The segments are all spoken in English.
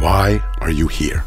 Why are you here?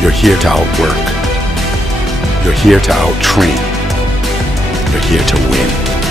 You're here to outwork. You're here to outtrain. You're here to win.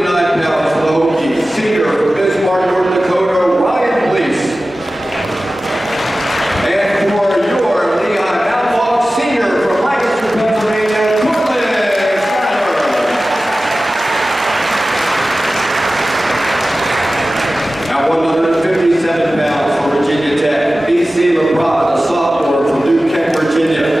157 pounds from Virginia Tech, B.C. LeBron, a sophomore from Duke Kent, Virginia.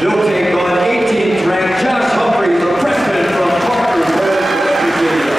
Bill King on 18th ranked Josh Humphrey, a freshman from Parker, West Virginia.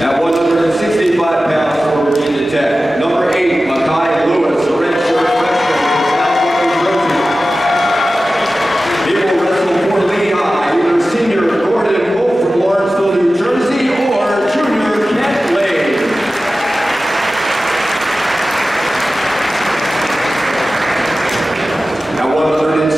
At 165 pounds from Virginia Tech,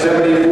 seja bem-vindo.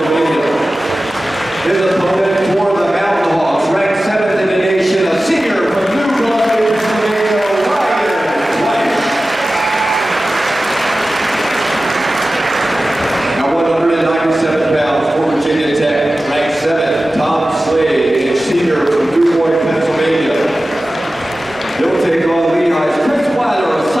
take on Lehigh's Chris Wilder